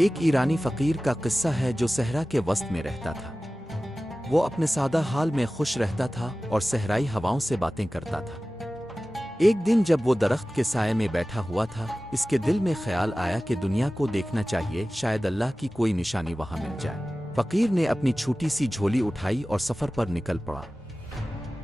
एक ईरानी फकीर का किस्सा है जो सहरा के वस्त में रहता था। वो अपने सादा हाल में खुश रहता था और सहराई हवाओं से बातें करता था। एक दिन जब वो दरख्त के साय में बैठा हुआ था, इसके दिल में ख्याल आया कि दुनिया को देखना चाहिए, शायद अल्लाह की कोई निशानी वहाँ मिल जाए। फकीर ने अपनी छोटी सी झोली उठाई और सफ़र पर निकल पड़ा।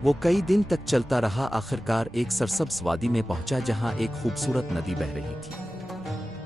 वो कई दिन तक चलता रहा, आखिरकार एक सरसब्ज वादी में पहुँचा जहाँ एक खूबसूरत नदी बह रही थी।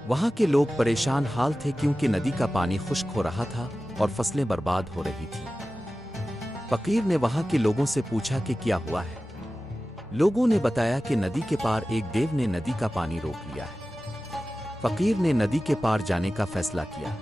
वहाँ के लोग परेशान हाल थे क्योंकि नदी का पानी खुश्क हो रहा था और फ़सलें बर्बाद हो रही थी। फकीर ने वहाँ के लोगों से पूछा कि क्या हुआ है। लोगों ने बताया कि नदी के पार एक देव ने नदी का पानी रोक लिया है। फकीर ने नदी के पार जाने का फैसला किया।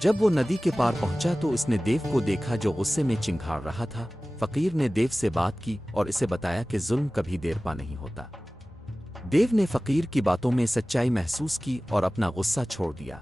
जब वो नदी के पार पहुँचा तो उसने देव को देखा जो गुस्से में चिंघाड़ रहा था। फकीर ने देव से बात की और इसे बताया कि जुल्म कभी देर पा नहीं होता। देव ने फकीर की बातों में सच्चाई महसूस की और अपना गुस्सा छोड़ दिया।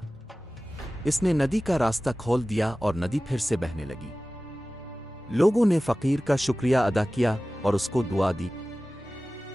इसने नदी का रास्ता खोल दिया और नदी फिर से बहने लगी। लोगों ने फकीर का शुक्रिया अदा किया और उसको दुआ दी।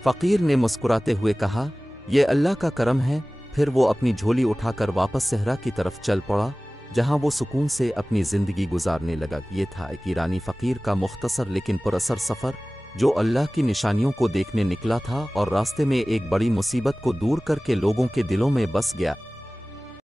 फकीर ने मुस्कुराते हुए कहा यह अल्लाह का करम है। फिर वो अपनी झोली उठाकर वापस सहरा की तरफ़ चल पड़ा, जहाँ वो सुकून से अपनी ज़िंदगी गुजारने लगा। ये था एक ईरानी फकीर का मुख्तसर लेकिन पुरअसर सफ़र। जो अल्लाह की निशानियों को देखने निकला था और रास्ते में एक बड़ी मुसीबत को दूर करके लोगों के दिलों में बस गया।